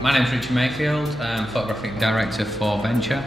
My name is Richard Mayfield, I'm photographic director for Venture.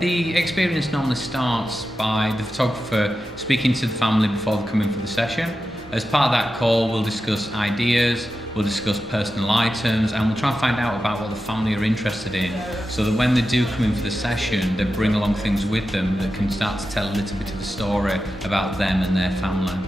The experience normally starts by the photographer speaking to the family before they come in for the session. As part of that call, we'll discuss ideas, we'll discuss personal items, and we'll try and find out about what the family are interested in so that when they do come in for the session, they bring along things with them that can start to tell a little bit of the story about them and their family.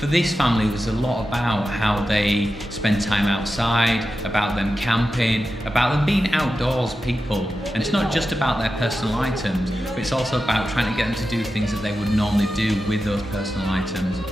For this family, it was a lot about how they spend time outside, about them camping, about them being outdoors people. And it's not just about their personal items, but it's also about trying to get them to do things that they would normally do with those personal items.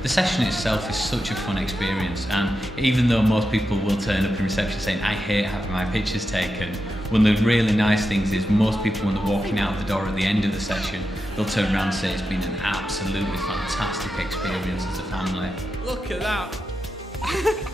The session itself is such a fun experience, and even though most people will turn up in reception saying, I hate having my pictures taken, one of the really nice things is most people, when they're walking out the door at the end of the session, they'll turn around and say it's been an absolutely fantastic experience as a family. Look at that.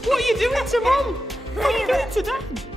what are you doing to mum? What are you doing to dad?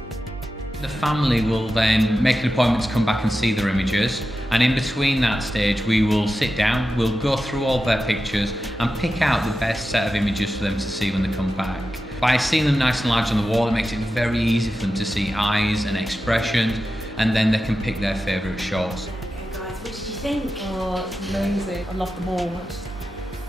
The family will then make an appointment to come back and see their images, and in between that stage, we will sit down, we'll go through all their pictures and pick out the best set of images for them to see when they come back. By seeing them nice and large on the wall, it makes it very easy for them to see eyes and expressions, and then they can pick their favourite shots. Okay, guys, what did you think? Oh, it's amazing. I love them all. I just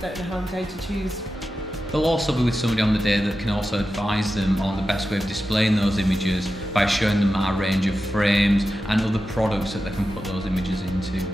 don't know how I'm going to choose. They'll also be with somebody on the day that can also advise them on the best way of displaying those images by showing them our range of frames and other products that they can put those images into.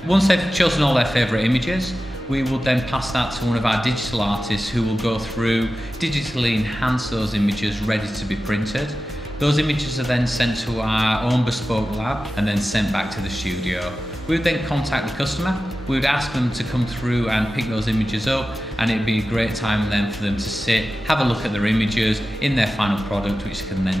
Once they've chosen all their favourite images, we will then pass that to one of our digital artists who will go through, digitally enhance those images ready to be printed. Those images are then sent to our own bespoke lab and then sent back to the studio. We would then contact the customer, we would ask them to come through and pick those images up and it'd be a great time then for them to sit, have a look at their images in their final product which can then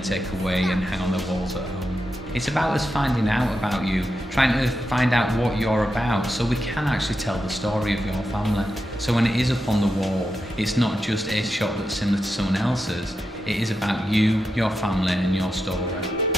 take away and hang on their walls at home. It's about us finding out about you, trying to find out what you're about so we can actually tell the story of your family. So when it is up on the wall, it's not just a shot that's similar to someone else's, it is about you, your family and your story.